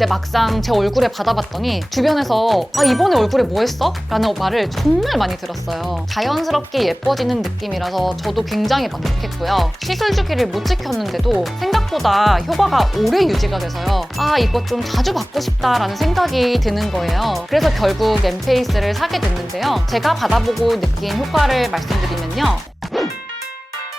근데 막상 제 얼굴에 받아봤더니 주변에서 아 이번에 얼굴에 뭐 했어? 라는 말을 정말 많이 들었어요. 자연스럽게 예뻐지는 느낌이라서 저도 굉장히 만족했고요. 시술 주기를 못 지켰는데도 생각보다 효과가 오래 유지가 돼서요. 아 이거 좀 자주 받고 싶다라는 생각이 드는 거예요. 그래서 결국 엠페이스를 사게 됐는데요. 제가 받아보고 느낀 효과를 말씀드리면요.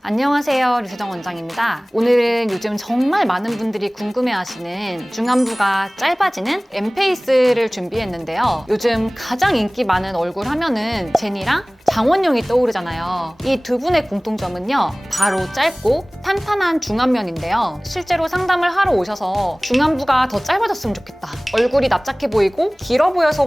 안녕하세요. 류세정 원장입니다. 오늘은 요즘 정말 많은 분들이 궁금해하시는 중안부가 짧아지는 엠페이스를 준비했는데요. 요즘 가장 인기 많은 얼굴 하면은 제니랑 장원영이 떠오르잖아요. 이 두 분의 공통점은요. 바로 짧고 탄탄한 중안면인데요. 실제로 상담을 하러 오셔서 중안부가 더 짧아졌으면 좋겠다. 얼굴이 납작해 보이고 길어 보여서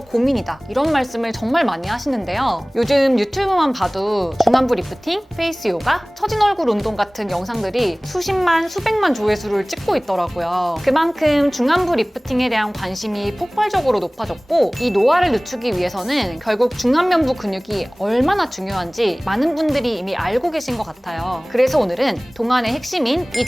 고민이다. 이런 말씀을 정말 많이 하시는데요. 요즘 유튜브만 봐도 중안부 리프팅, 페이스 요가, 처진 얼굴 운동 같은 영상들이 수십만, 수백만 조회수를 찍고 있더라고요. 그만큼 중안부 리프팅에 대한 관심이 폭발적으로 높아졌고 이 노화를 늦추기 위해서는 결국 중안면부 근육이 얼마나 중요한지 많은 분들이 이미 알고 계신 것 같아요. 그래서 오늘은 동안의 핵심인 이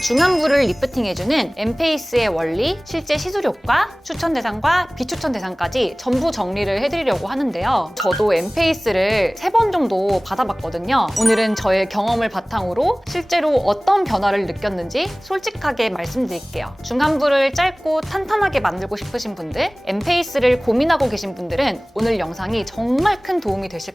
중안부를 리프팅해주는 엠페이스의 원리, 실제 시술 효과, 추천 대상과 비추천 대상까지 전부 정리를 해드리려고 하는데요. 저도 엠페이스를 세 번 정도 받아봤거든요. 오늘은 저의 경험을 바탕으로 실제로 어떤 변화를 느꼈는지 솔직하게 말씀드릴게요. 중안부를 짧고 탄탄하게 만들고 싶으신 분들, 엠페이스를 고민하고 계신 분들은 오늘 영상이 정말 큰 도움이 되실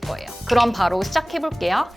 거예요. 그럼 바로 시작해볼게요.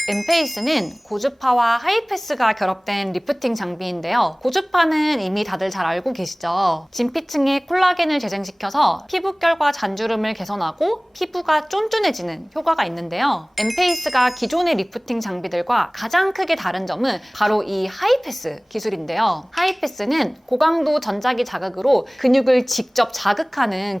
엠페이스는 고주파와 하이패스가 결합된 리프팅 장비인데요. 고주파는 이미 다들 잘 알고 계시죠? 진피층의 콜라겐을 재생시켜서 피부결과 잔주름을 개선하고 피부가 쫀쫀해지는 효과가 있는데요. 엠페이스가 기존의 리프팅 장비들과 가장 크게 다른 점은 바로 이 하이패스 기술인데요. 하이패스는 고강도 전자기 자극으로 근육을 직접 자극하는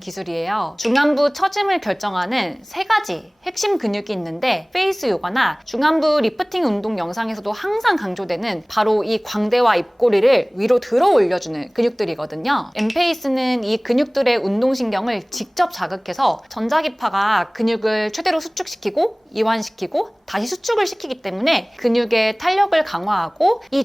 기술이에요. 중안부 처짐을 결정하는 세 가지 핵심 근육이 있는데 페이스 요가나 중안부 리프팅 운동 영상에서도 항상 강조되는 바로 이 광대와 입꼬리를 위로 들어 올려주는 근육들이거든요. 엠페이스는 이 근육들의 운동신경을 직접 자극해서 전자기파가 근육을 최대로 수축시키고 이완시키고 다시 수축을 시키기 때문에 근육의 탄력을 강화하고 이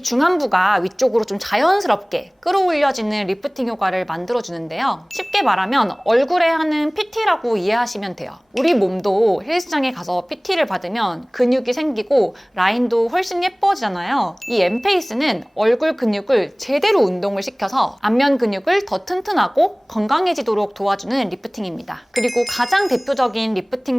중안부가 위쪽으로 좀 자연스럽게 끌어올려지는 리프팅 효과를 만들어주는데요. 쉽게 말하면 얼굴에 하는 PT라고 이해하시면 돼요. 우리 몸도 헬스장에 가서 PT를 받으면 근육이 생기고 라인도 훨씬 예뻐지잖아요. 이 엠페이스는 얼굴 근육을 제대로 운동을 시켜서 안면 근육을 더 튼튼하고 건강해지도록 도와주는 리프팅입니다. 그리고 가장 대표적인 리프팅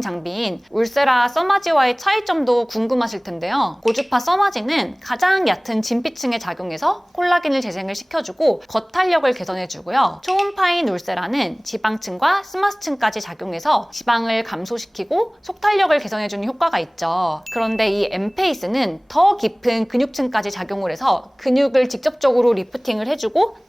장비인 울세라 써마지와의 차이점도 궁금하실 텐데요. 고주파 써마지는 가장 얕은 진피층에 작용해서 콜라겐을 재생을 시켜주고 겉탄력을 개선해주고요. 초음파인 울세라 는 지방층과 스마스층까지 작용해서 지방을 감소시키고 속탄력을 개선해주는 효과가 있죠. 그런데 이 엠페이스는 더 깊은 근육층까지 작용을 해서 근육을 직접적으로 리프팅을 해주고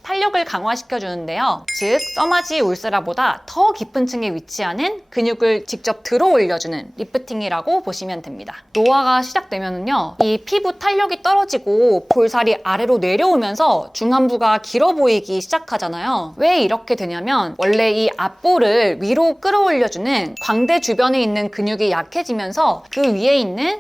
탄력을 강화시켜주는데요. 즉, 써마지 울세라보다 더 깊은 층에 위치하는 근육을 직접 들어 올려주는 리프팅이라고 보시면 됩니다. 노화가 시작되면요, 이 피부 탄력이 떨어지고 볼살이 아래로 내려오면서 중안부가 길어 보이기 시작하잖아요. 왜 이렇게 되냐면 원래 이 앞볼을 위로 끌어올려주는 광대 주변에 있는 근육이 약해지면서 그 위에 있는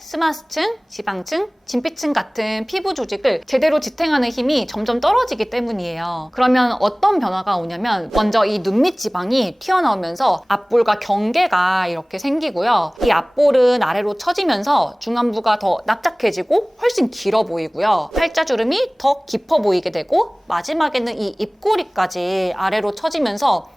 스마스층, 지방층, 진피층 같은 피부 조직을 제대로 지탱하는 힘이 점점 떨어지기 때문이에요. 그러면 어떤 변화가 오냐면 먼저 이 눈밑 지방이 튀어나오면서 앞볼과 경계가 이렇게 생기고요. 이 앞볼은 아래로 처지면서 중안부가 더 납작해지고 훨씬 길어 보이고요. 팔자주름이 더 깊어 보이게 되고 마지막에는 이 입꼬리까지 아래로 처지면서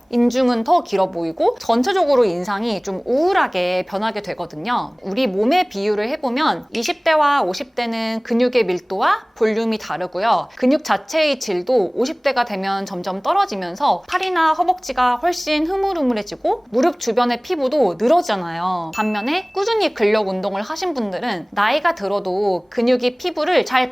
인중은 더 길어 보이고 전체적으로 인상이 좀 우울하게 변하게 되거든요. 우리 몸의 비율을 해보면 20대와 50대는 근육의 밀도와 볼륨이 다르고요. 근육 자체의 질도 50대가 되면 점점 떨어지면서 팔이나 허벅지가 훨씬 흐물흐물해지고 무릎 주변의 피부도 늘어지잖아요. 반면에 꾸준히 근력 운동을 하신 분들은 나이가 들어도 근육이 피부를 잘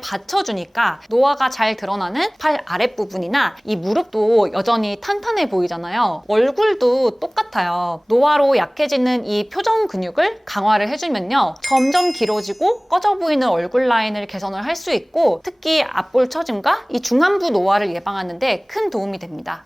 받쳐주니까 노화가 잘 드러나는 팔 아랫부분이나 이 무릎도 여전히 탄탄해 보이잖아요. 얼굴도 똑같아요. 노화로 약해지는 이 표정 근육을 강화를 해주면요. 점점 길어지고 꺼져 보이는 얼굴 라인을 개선을 할 수 있고 특히 앞볼 처짐과 이 중안부 노화를 예방하는데 큰 도움이 됩니다.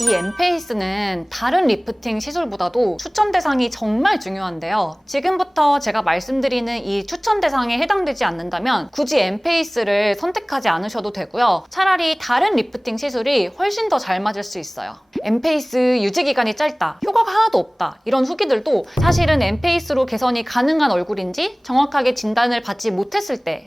이 엠페이스는 다른 리프팅 시술보다도 추천 대상이 정말 중요한데요. 지금부터 제가 말씀드리는 이 추천 대상에 해당되지 않는다면 굳이 엠페이스를 선택하지 않으셔도 되고요. 차라리 다른 리프팅 시술이 훨씬 더 잘 맞을 수 있어요. 엠페이스 유지 기간이 짧다, 효과가 하나도 없다 이런 후기들도 사실은 엠페이스로 개선이 가능한 얼굴인지 정확하게 진단을 받지 못했을 때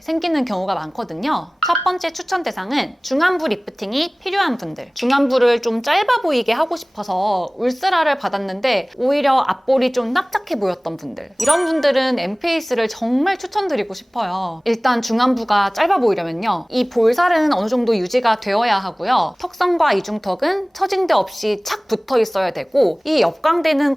생기는 경우가 많거든요. 첫 번째 추천 대상은 중안부 리프팅이 필요한 분들. 중안부를 좀 짧아 보이게 하고 싶어서 울스라를 받았는데 오히려 앞볼이 좀 납작해 보였던 분들. 이런 분들은 엠페이스를 정말 추천드리고 싶어요. 일단 중안부가 짧아 보이려면요. 이 볼살은 어느 정도 유지가 되어야 하고요. 턱선과 이중턱은 처진 데 없이 착 붙어 있어야 되고 이 옆광대는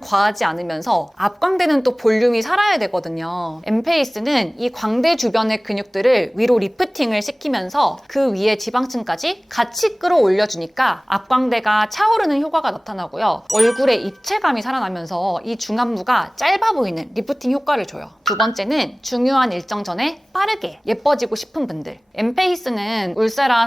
과하지 않으면서 앞광대는 또 볼륨이 살아야 되거든요. 엠페이스는 이 광대 주변의 근육들을 위로 리프팅을 시키면서 그 위에 지방층까지 같이 끌어올려주니까 앞광대가 차오 르는 효과가 나타나고요. 얼굴에 입체감이 살아나면서 이 중안부가 짧아 보이는 리프팅 효과를 줘요. 두 번째는 중요한 일정 전에 빠르게 예뻐지고 싶은 분들. 엠페이스는 울세라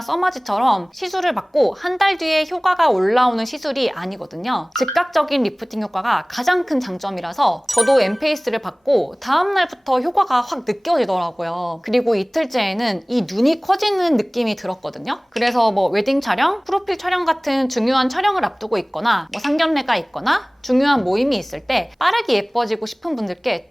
써마지처럼 시술을 받고 한 달 뒤에 효과가 올라오는 시술이 아니거든요. 즉각적인 리프팅 효과가 가장 큰 장점이라서 저도 엠페이스를 받고 다음날부터 효과가 확 느껴지더라고요. 그리고 이틀째에는 이 눈이 커지는 느낌이 들었거든요. 그래서 뭐 웨딩 촬영, 프로필 촬영 같은 중요한 촬영을 앞두고 있거나 뭐 상견례가 있거나 중요한 모임이 있을 때 빠르게 예뻐지고 싶은 분들께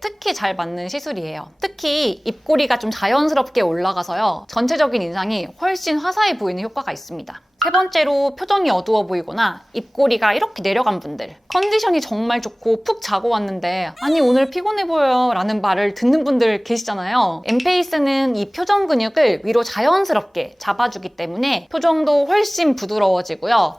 특히 잘 맞는 시술이에요. 특히 입꼬리가 좀 자연스럽게 올라가서요. 전체적인 인상이 훨씬 화사해 보이는 효과가 있습니다. 세 번째로 표정이 어두워 보이거나 입꼬리가 이렇게 내려간 분들. 컨디션이 정말 좋고 푹 자고 왔는데 아니 오늘 피곤해 보여요. 라는 말을 듣는 분들 계시잖아요. 엠페이스는 이 표정 근육을 위로 자연스럽게 잡아주기 때문에 표정도 훨씬 부드러워지고요.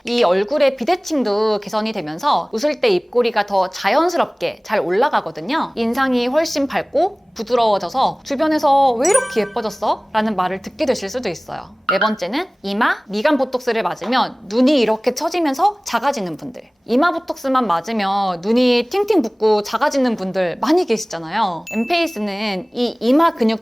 이 얼굴의 비대칭도 개선이 되면서 웃을 때 입꼬리가 더 자연스럽게 잘 올라가거든요. 인상이 훨씬 밝고 부드러워져서 주변에서 왜 이렇게 예뻐졌어? 라는 말을 듣게 되실 수도 있어요. 네 번째는 이마, 미간 보톡스를 맞으면 눈이 이렇게 처지면서 작아지는 분들. 이마 보톡스만 맞으면 눈이 팅팅 붓고 작아지는 분들 많이 계시잖아요. 엠페이스는 이 이마 근육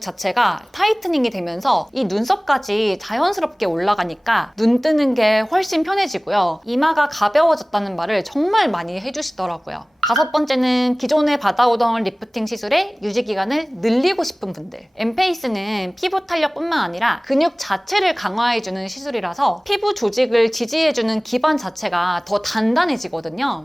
자체가 타이트닝이 되면서 이 눈썹까지 자연스럽게 올라가니까 눈 뜨는 게 훨씬 편해지고요. 이마가 가벼워졌다는 말을 정말 많이 해주시더라고요. 다섯 번째는 기존에 받아오던 리프팅 시술의 유지 기간을 늘리고 싶은 분들. 엠페이스는 피부 탄력뿐만 아니라 근육 자체를 강화해주는 시술이라서 피부 조직을 지지해주는 기반 자체가 더 단단해지 거든요.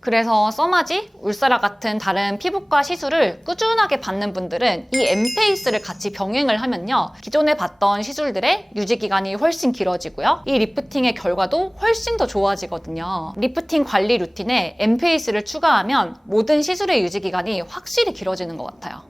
그래서 써마지, 울사라 같은 다른 피부과 시술을 꾸준하게 받는 분들은 이 엠페이스를 같이 병행을 하면요. 기존에 받던 시술들의 유지 기간이 훨씬 길어지고요. 이 리프팅의 결과도 훨씬 더 좋아지거든요. 리프팅 관리 루틴에 엠페이스를 추가하면 모든 시술의 유지 기간이 확실히 길어지는 것 같아요.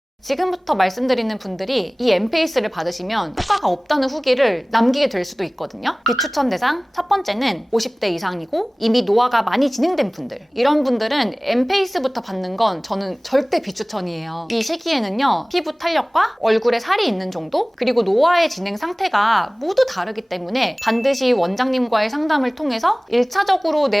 지금부터 말씀드리는 분들이 이 엠페이스를 받으시면 효과가 없다는 후기를 남기게 될 수도 있거든요. 비추천 대상 첫 번째는 50대 이상이고 이미 노화가 많이 진행된 분들. 이런 분들은 엠페이스부터 받는 건 저는 절대 비추천이에요. 이 시기에는요, 피부 탄력과 얼굴에 살이 있는 정도, 그리고 노화의 진행 상태가 모두 다르기 때문에 반드시 원장님과의 상담을 통해서 1차적으로 내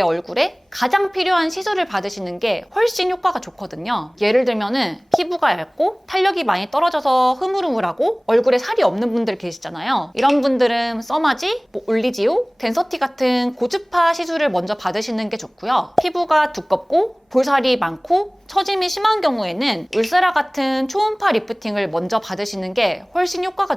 얼굴에 가장 필요한 시술을 받으시는 게 훨씬 효과가 좋거든요. 예를 들면은 피부가 얇고 탄력이 많이 떨어져서 흐물흐물하고 얼굴에 살이 없는 분들 계시잖아요. 이런 분들은 써마지, 뭐 올리지오, 덴서티 같은 고주파 시술을 먼저 받으시는 게 좋고요. 피부가 두껍고 볼살이 많고 처짐이 심한 경우에는 울세라 같은 초음파 리프팅을 먼저 받으시는 게 훨씬 효과가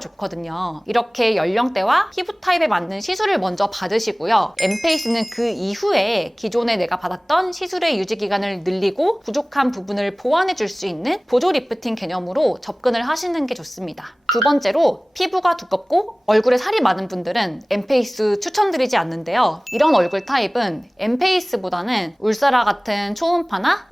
좋거든요. 이렇게 연령대와 피부 타입에 맞는 시술을 먼저 받으시고요. 엠페이스는 그 이후에 기존에 내가 받았던 시술의 유지 기간을 늘리고 부족한 부분을 보완해 줄 수 있는 보조 리프팅 개념으로 접근을 하시는 게 좋습니다. 두 번째로 피부가 두껍고 얼굴에 살이 많은 분들은 엠페이스 추천드리지 않는데요. 이런 얼굴 타입은 엠페이스보다는 울세라 같은 초음파나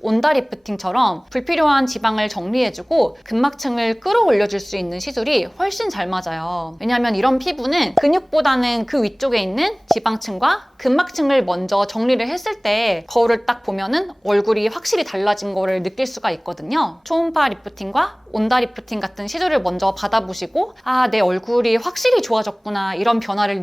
온다 리프팅 처럼 불필요한 지방을 정리해주고 근막층을 끌어올려줄 수 있는 시술이 훨씬 잘 맞아요. 왜냐하면 이런 피부는 근육보다는 그 위쪽에 있는 지방층과 근막층을 먼저 정리를 했을 때 거울을 딱 보면은 얼굴이 확실히 달라진 거를 느낄 수가 있거든요. 초음파 리프팅과 온다 리프팅 같은 시술을 먼저 받아보시고 아, 내 얼굴이 확실히 좋아졌구나 이런 변화를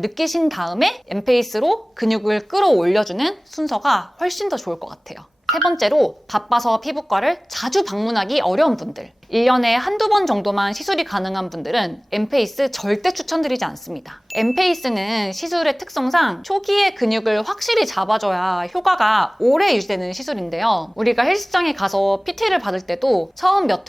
느끼신 다음에 엠페이스로 근육을 끌어올려주는 순서가 훨씬 더 좋을 것 같아요. 세 번째로 바빠서 피부과를 자주 방문하기 어려운 분들. 1년에 한두 번 정도만 시술이 가능한 분들은 엠페이스 절대 추천드리지 않습니다. 엠페이스는 시술의 특성상 초기에 근육을 확실히 잡아줘야 효과가 오래 유지되는 시술인데요. 우리가 헬스장에 가서 PT를 받을 때도 처음 몇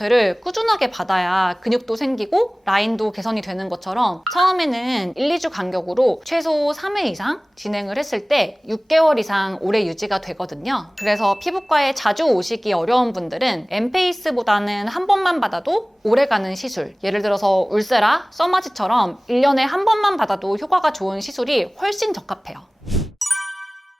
회를 꾸준하게 받아야 근육도 생기고 라인도 개선이 되는 것처럼 처음에는 1, 2주 간격으로 최소 3회 이상 진행을 했을 때 6개월 이상 오래 유지가 되거든요. 그래서 피부과에 자주 오시기 어려운 분들은 엠페이스보다는 한 번만 받아도 오래 가는 시술. 예를 들어서 울세라, 써마지처럼 1년에 한 번만 받아도 효과가 좋은 시술이 훨씬 적합해요.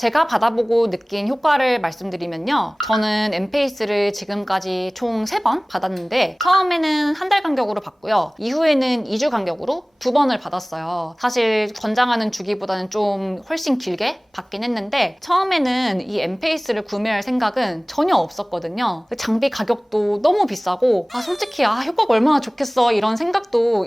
제가 받아보고 느낀 효과를 말씀드리면요. 저는 엠페이스를 지금까지 총 3번 받았는데 처음에는 한 달 간격으로 받고요. 이후에는 2주 간격으로 두 번을 받았어요. 사실 권장하는 주기보다는 좀 훨씬 길게 받긴 했는데 처음에는 이 엠페이스를 구매할 생각은 전혀 없었거든요. 그 장비 가격도 너무 비싸고 아 솔직히 아 효과가 얼마나 좋겠어 이런 생각도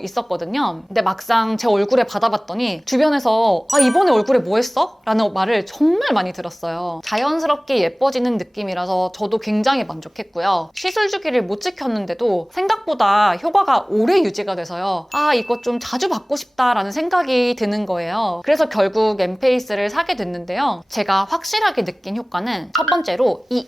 있었거든요. 근데 막상 제 얼굴에 받아봤더니 주변에서 아 이번에 얼굴에 뭐 했어? 라는 말을 정말 많이 들었어요. 자연스럽게 예뻐지는 느낌이라서 저도 굉장히 만족했고요. 시술 주기를 못 지켰는데도 생각보다 효과가 오래 유지가 돼서요. 아 이거 좀 자주 받고 싶다라는 생각이 드는 거예요. 그래서 결국 엠페이스를 사게 됐는데요. 제가 확실하게 느낀 효과는 첫 번째로 이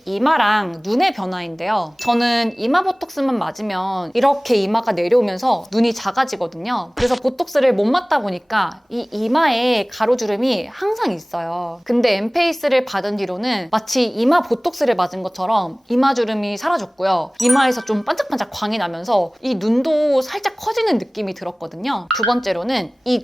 이마랑 눈의 변화인데요. 저는 이마 보톡스만 맞으면 이렇게 이마가 내려오면서 눈이 작아지거든요. 그래서 보톡스를 못 맞다 보니까 이 이마에 가로주름이 항상 있어요. 근데 엠페이스를 받은 뒤로는 마치 이마 보톡스를 맞은 것처럼 이마 주름이 사라졌고요. 이마에서 좀 반짝반짝 광이 나면서 이 눈도 살짝 커지는 느낌이 들었거든요. 두 번째로는 이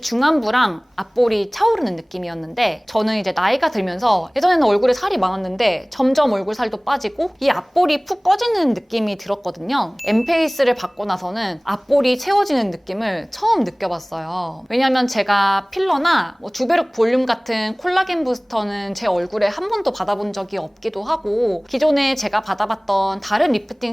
중안부랑 앞볼이 차오르는 느낌이었는데 저는 이제 나이가 들면서 예전에는 얼굴에 살이 많았는데 점점 얼굴 살도 빠지고 이 앞볼이 푹 꺼지는 느낌이 들었거든요. 엠페이스를 받고 나서는 앞볼이 채워지는 느낌을 처음 느껴봤어요. 왜냐면 제가 필러나 뭐 주베룩 볼륨 같은 콜라겐 부스터는 제 얼굴에 한 번도 받아본 적이 없기도 하고 기존에 제가 받아봤던 다른 리프팅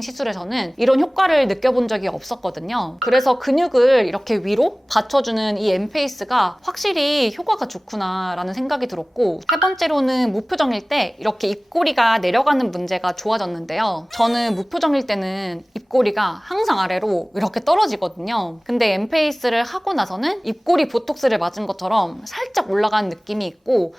시술에서는 이런 효과를 느껴본 적이 없었거든요. 그래서 근육을 이렇게 위로 받쳐주는 이 엠페이스가 확실히 효과가 좋구나라는 생각이 들었고 세 번째로는 무표정일 때 이렇게 입꼬리가 내려가는 문제가 좋아졌는데요. 저는 무표정일 때는 입꼬리가 항상 아래로 이렇게 떨어지거든요. 근데 엠페이스를 하고 나서는 입꼬리 보톡스를 맞은 것처럼 살짝 올라가는 느낌이 있고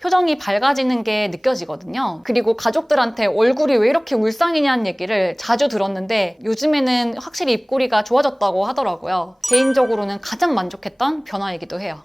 표정이 밝아 지는 게 느껴지거든요. 그리고 가족들한테 얼굴이 왜 이렇게 울상이냐는 얘기를 자주 들었는데 요즘에는 확실히 입꼬리가 좋아졌다고 하더라고요. 개인적으로는 가장 만족했던 변화이기도 해요.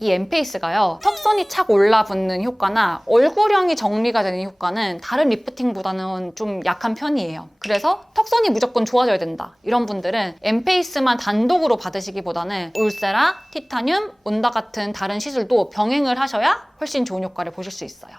이 엠페이스가요 턱선이 착 올라붙는 효과나 얼굴형이 정리가 되는 효과는 다른 리프팅보다는 좀 약한 편이에요. 그래서 턱선이 무조건 좋아져야 된다. 이런 분들은 엠페이스만 단독으로 받으시기보다는 울세라, 티타늄, 온다 같은 다른 시술도 병행을 하셔야 훨씬 좋은 효과를 보실 수 있어요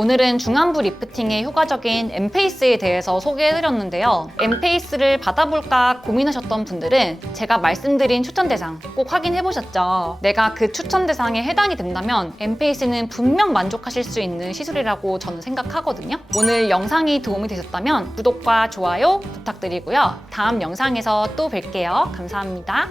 오늘은 중안부 리프팅에 효과적인 엠페이스에 대해서 소개해드렸는데요. 엠페이스를 받아볼까 고민하셨던 분들은 제가 말씀드린 추천 대상 꼭 확인해보셨죠? 내가 그 추천 대상에 해당이 된다면 엠페이스는 분명 만족하실 수 있는 시술이라고 저는 생각하거든요. 오늘 영상이 도움이 되셨다면 구독과 좋아요 부탁드리고요. 다음 영상에서 또 뵐게요. 감사합니다.